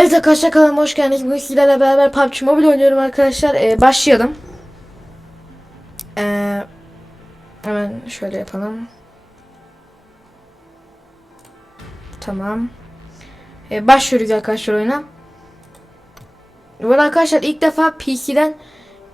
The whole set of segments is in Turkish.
Evet arkadaşlar kanalıma hoş geldiniz. Bugün sizlerle beraber PUBG Mobile oynuyorum arkadaşlar. Ee, başlayalım. Ee, hemen şöyle yapalım. Tamam. Ee, başlıyoruz arkadaşlar oyuna. Bu arkadaşlar ilk defa PC'den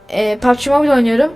e, PUBG Mobile oynuyorum.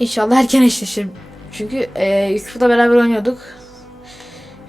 İnşallah erken eşleşir. Çünkü e, Yusuf'la beraber oynuyorduk.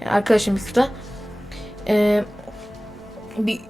Yani arkadaşım Yusuf'la. E, bir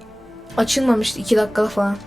açılmamıştı 2 dakikada falan.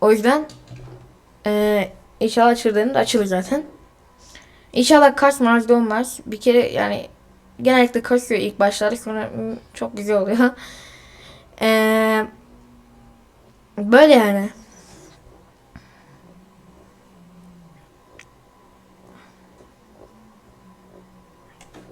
O yüzden e, inşallah açıldığında açılır zaten. İnşallah kasmaz olmaz. Bir kere yani genellikle kasıyor ilk başlarda sonra hmm, çok güzel oluyor. E, böyle yani.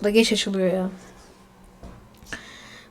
Da geç açılıyor ya.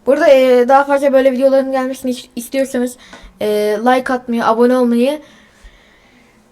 Burada e, daha fazla böyle videoların gelmesini is- istiyorsanız e, like atmayı, abone olmayı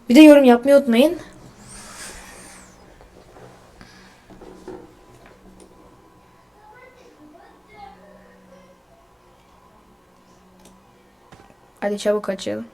bir de yorum yapmayı unutmayın. Hadi çabuk açalım.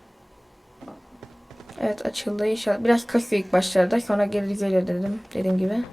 Evet açıldı inşallah. Biraz kasıyor ilk başlarda. Sonra geri geliyor dedim. Dediğim gibi.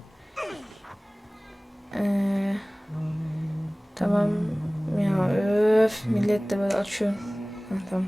Ee, tamam ya öf millet de böyle açıyor. Ha, tamam.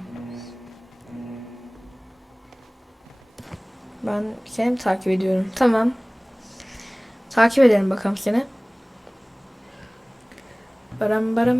Ben seni mi takip ediyorum? Tamam. Takip edelim bakalım seni. Baram baram.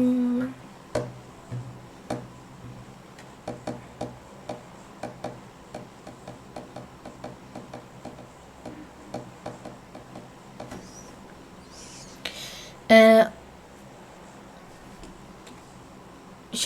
Ee,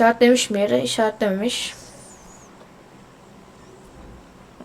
işaretlemiş mi yere? İşaretlememiş.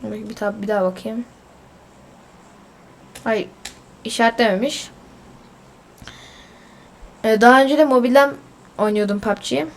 Bir, daha, bir daha bakayım. Hayır. işaretlememiş. Ee, daha önce de mobilden oynuyordum PUBG'yi.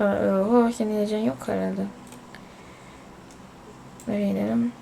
Oho senin ilacın yok herhalde. Nereye inelim?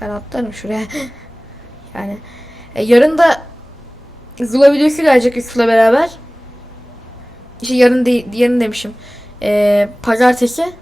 Ben atlarım şuraya. yani e, yarın da Zula videosu gelecek Yusuf'la beraber. İşte yarın değil, yarın demişim. E, pazartesi.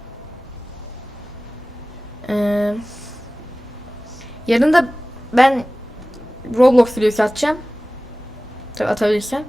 E, yarın da ben Roblox videosu atacağım. Tabii atabilirsem.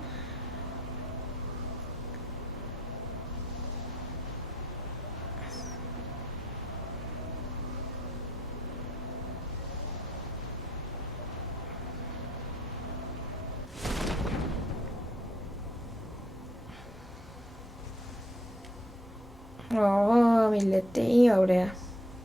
Oo millet de iyi oraya.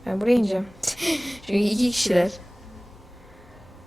Ben buraya ineceğim. Çünkü iki kişiler.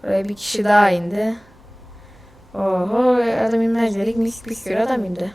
Buraya bir kişi daha indi. Oho adam inmez dedik mis bir sürü adam indi.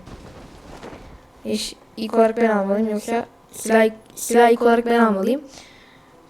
İş, ilk olarak ben almalıyım yoksa silah, silah ilk olarak ben almalıyım.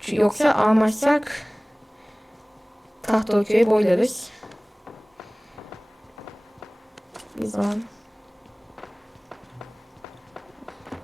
Çünkü yoksa almazsak Tahtalıköy'ü boylarız. Bir zaman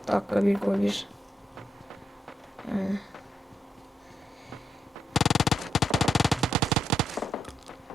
dakika bir gol bir. Ee.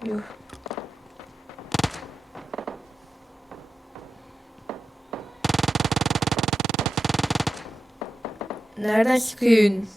Yuh. Nereden çıkıyorsun?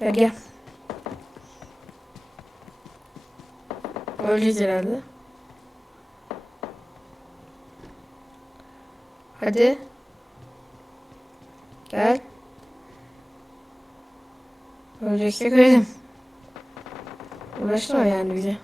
gel gel. Öleceğiz herhalde. Hadi. Gel. Öleceksek ölelim. Uğraşma yani bize.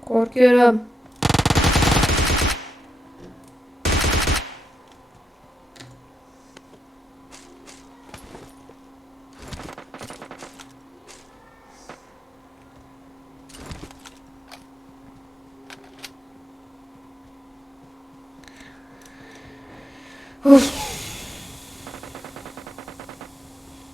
Korkuyorum.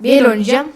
Bir el oynayacağım.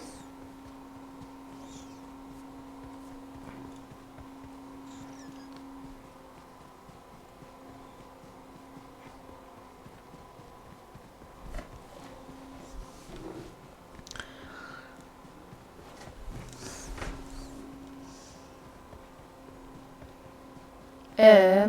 Ee,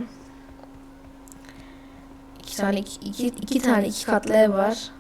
iki tane iki, iki, iki tane iki katlı ev var.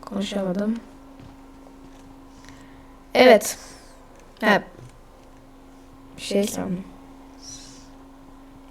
Konuşamadım. Evet. Ha. Şey sandım.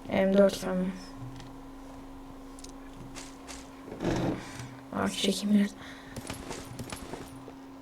M4 sandım. Çekeyim biraz.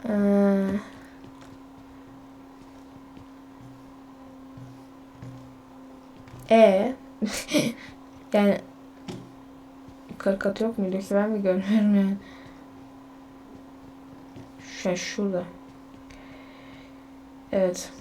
Ee, e yani yukarı kat yok muydu ki ben mi görmüyorum yani. Şey şurada. Evet.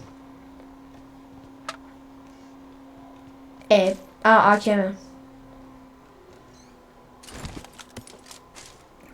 Evet. Aa AKM.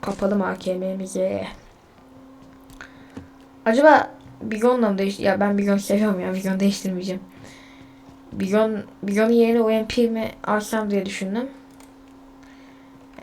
Kapalım AKM'mizi. Acaba Bigon'la mı değiş... Ya ben Bigon seviyorum ya. Bigon değiştirmeyeceğim. Bigon, Bigon'un yerine OMP mi alsam diye düşündüm.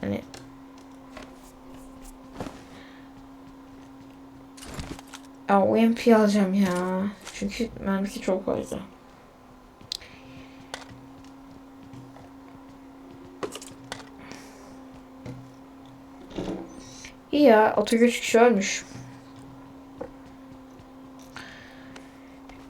Yani Ya OMP alacağım ya. Çünkü mermisi çok fazla. İyi ya. 33 kişi ölmüş.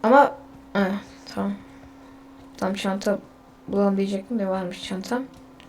Ama eh, tamam. Tam çanta bulalım diyecektim de varmış çantam.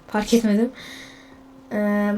Fark etmedim. Ee,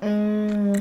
hmm,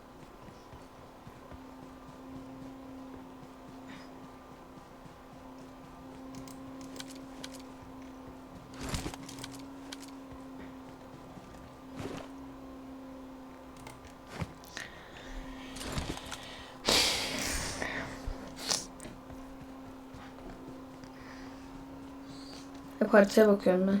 haritaya bakıyorum ben.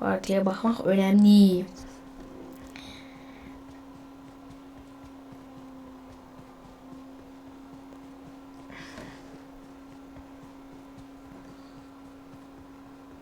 Haritaya bakmak önemli.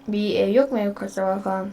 Bir ev yok mu ev kasaba falan?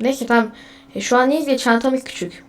Neyse tamam. E, şu an iyiyiz de çantam küçük.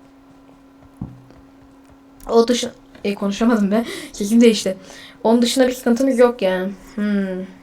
O dışında... E, konuşamadım be. Sesim değişti. Onun dışında bir sıkıntımız yok yani. Hmm.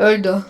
Öldü.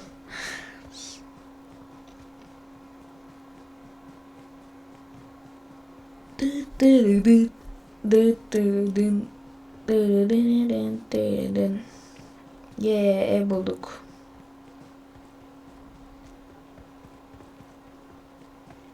Yeah, ev bulduk.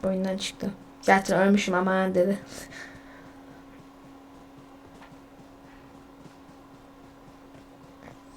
Oyundan çıktı. Zaten ölmüşüm aman dedi.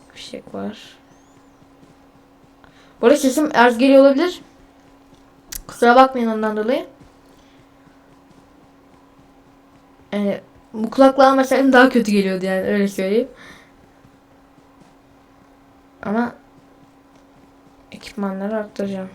Fişek var. Bu arada sesim az geliyor olabilir. Kusura bakmayın ondan dolayı. Yani bu kulaklığı almasaydım daha kötü geliyordu yani öyle söyleyeyim. Ama ekipmanları arttıracağım.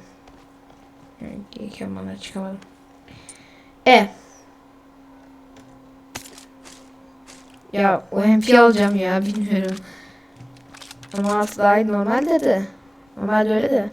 Yani ekipmanlara çıkamadım. E. Ya OMP alacağım ya bilmiyorum. Ama iyi normal dedi. Normalde öyle de.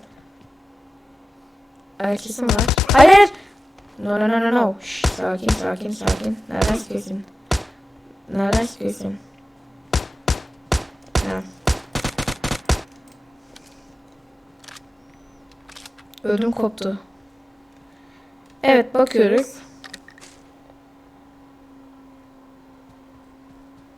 Herkesin var. Hayır hayır. No no no no no. Şş, sakin sakin sakin. Nereden sıkıyorsun? Nereden sıkıyorsun? Ha. Ödüm koptu. Evet bakıyoruz.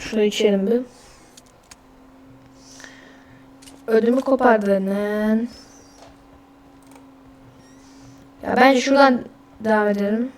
Şunu içelim bir. Ödümü kopardığının. Ya ben şuradan devam edelim.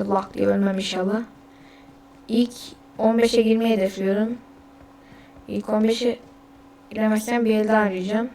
Lak diye ölmem inşallah. İlk 15'e girmeyi hedefliyorum. İlk 15'e giremezsem bir el daha arayacağım.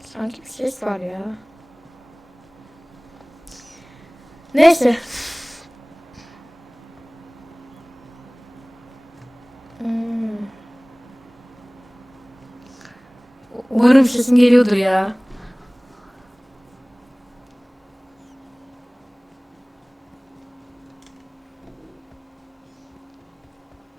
Sanki bir ses var ya. Neyse. Hmm. Umarım sesim geliyordur ya.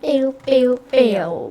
Peyo peyo peyo.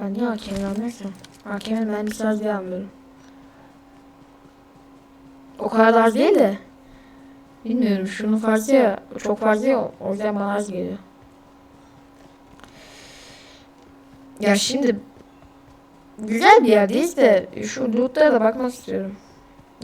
Ben niye hakemi almıyorsam? Hakemin mühendisi az diye almıyorum. O kadar da az değil de. Bilmiyorum şunun fazla ya. Çok fazla ya. O yüzden bana az geliyor. Ya şimdi güzel bir yerdeyiz de şu lootlara da bakmak istiyorum.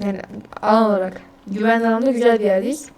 Yani alan olarak. Güvenli alanda güzel bir yerdeyiz.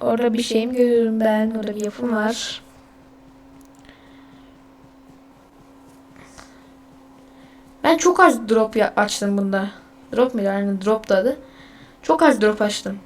Orada bir şeyim görüyorum ben. Orada bir yapım var. Ben çok az drop açtım bunda. Drop mu yani drop da adı. Çok az drop açtım.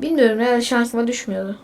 Bilmiyorum herhalde şansıma düşmüyordu.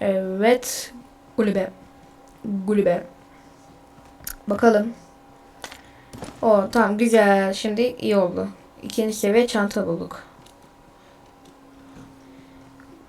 Evet. Gullibe. Gullibe. Bakalım. O tamam güzel. Şimdi iyi oldu. İkinci seviye çanta bulduk.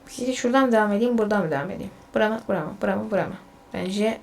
Şimdi şuradan devam edeyim, buradan mı devam edeyim? Bura mı, bura mı, bura mı, bura mı? Bence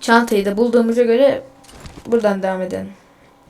çantayı da bulduğumuza göre buradan devam edelim.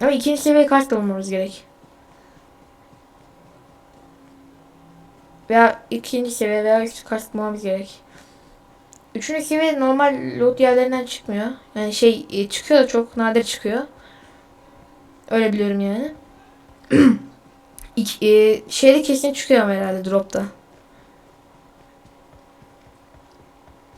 Ama ikinci seviye kaç bulmamız gerek? Veya ikinci seviye veya üstü kaç bulmamız gerek? Üçüncü seviye normal loot yerlerinden çıkmıyor. Yani şey e, çıkıyor da çok nadir çıkıyor. Öyle biliyorum yani. İki, e, şeyde kesin çıkıyor ama herhalde dropta.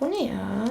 O ne ya?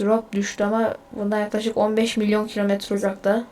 Drop düştü ama bundan yaklaşık 15 milyon kilometre uzakta.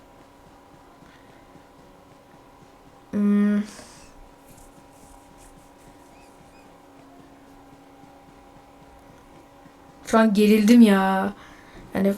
Hmm. Şu an gerildim ya. Yani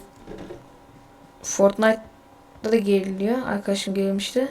Fortnite'da da geriliyor. Arkadaşım gerilmişti.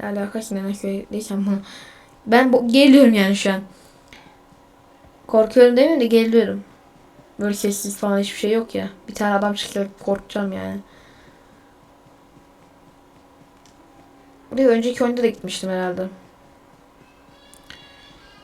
Ne alakası ne söylediysem bunu. Ben bu, geriliyorum yani şu an. Korkuyorum demeyeyim de geriliyorum. Böyle sessiz falan hiçbir şey yok ya. Bir tane adam çıkıyor korkacağım yani. Buraya önceki oyunda da gitmiştim herhalde.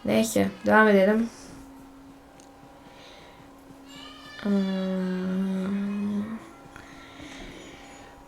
Neyse devam edelim. Hmm.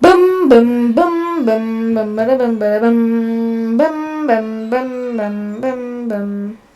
Bım bım bım bım bım bım bım bım bım bım bım bım bım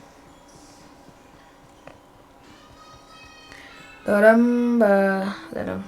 Daram ba daram.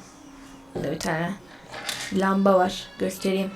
Burada bir tane lamba var. Göstereyim.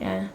Yani.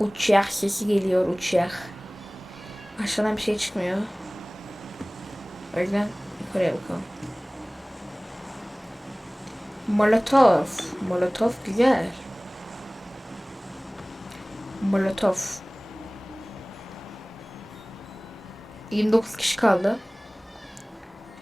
Uçak sesi geliyor uçak. Aşağıdan bir şey çıkmıyor. O yüzden yukarıya bakalım. Molotov. Molotov güzel. Molotov. 29 kişi kaldı.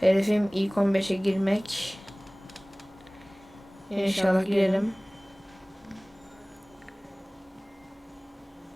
Hedefim ilk 15'e girmek. İnşallah girelim.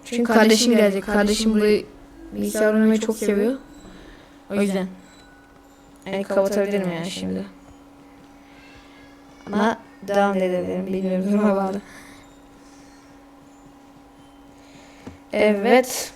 Çünkü kardeşim gelecek. Kardeşim burayı bilgisayar oynamayı çok seviyor. O yüzden. Yani kapatabilirim yani şimdi. Ama devam edebilirim. Bilmiyorum duruma bağlı. Evet.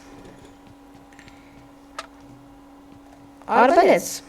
Arbalet.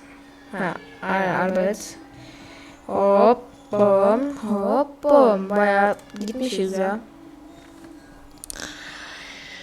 Ha, arbalet. Hop bom hop bom. Bayağı gitmişiz ya.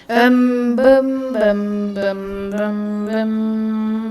Bım bım bım bım bım bım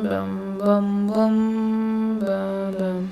bım bım bım bım bım.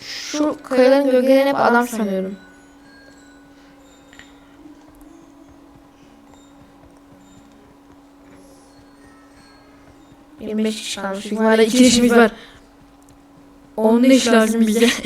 Şu kayaların gölgelerine hep adam sanıyorum. Yirmi beş kişi kalmış. Bizim hala iki işimiz var. On iş lazım bize.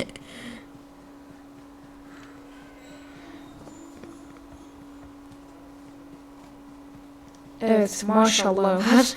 Evet maşallah var.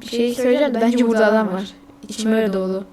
Bir şey söyleyeceğim bence burada adam var. İçim öyle doğdu.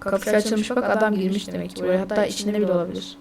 Kapısı açılmış bak adam girmiş demek ki buraya. Hatta içinde bile olabilir.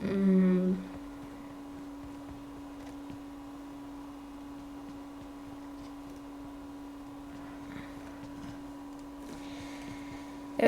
Hmm.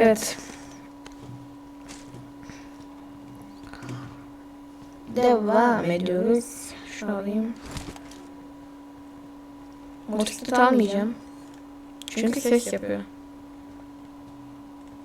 Evet. Devam ediyoruz. Şunu alayım. Motosiklet almayacağım. Çünkü ses yapıyor.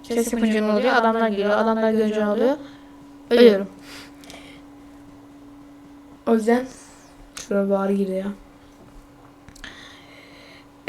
Ses yapınca ne oluyor? Adamlar geliyor. Adamlar görünce ne oluyor? Ölüyorum. O yüzden şuraya bari gir ya.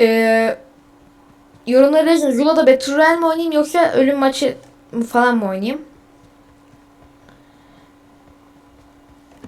Ee, yorumlara yazın. Zula'da Battle Royale mi oynayayım yoksa ölüm maçı falan mı oynayayım?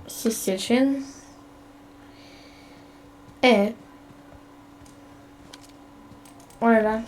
Siz seçin. E. O ne lan?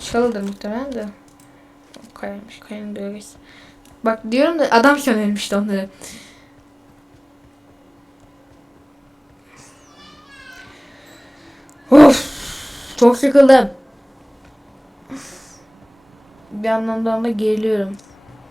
Çalıdır muhtemelen de. Kayamış. Kayanın bölgesi. Bak diyorum da adam sönermişti onları. Of. Çok sıkıldım. Bir anlamda da geriliyorum.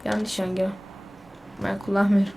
Yanlış hangi? Ben kullanmıyorum.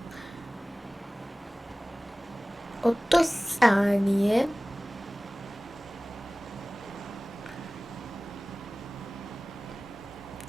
30 saniye.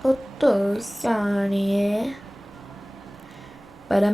Otuz saniye. Bara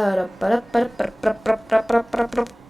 para para para para para para para para para.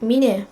Mini.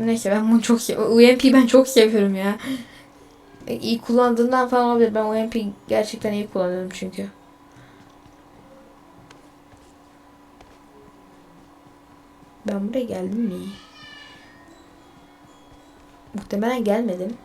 Neyse ben bunu çok. UMP ben çok seviyorum ya. İyi kullandığından falan olabilir. Ben UMP gerçekten iyi kullanıyorum çünkü. Ben buraya geldim mi? Muhtemelen gelmedim.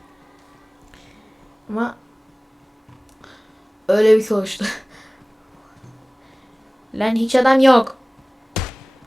Ama öyle bir şey oluştu. Lan hiç adam yok.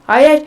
Hayır.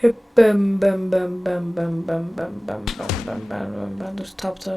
Hep ben ben ben ben ben ben ben ben ben ben ben ben ben dur tap tap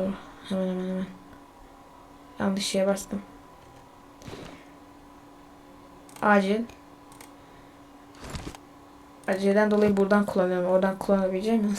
hemen hemen hemen yanlış şeye bastım acil acilden dolayı buradan kullanıyorum oradan kullanabileceğim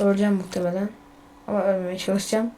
öleceğim muhtemelen ama ölmemeye çalışacağım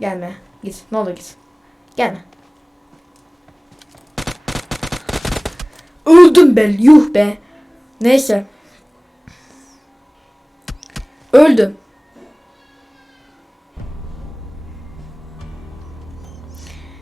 gelme git ne olur git gelme Öldüm ben. Yuh be. Neyse. Öldüm.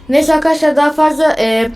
Neyse arkadaşlar daha fazla e,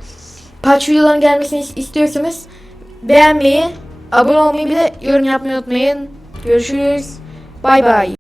patch gelmesini is- istiyorsanız beğenmeyi, abone olmayı bir de yorum yapmayı unutmayın. Görüşürüz. Bay bay.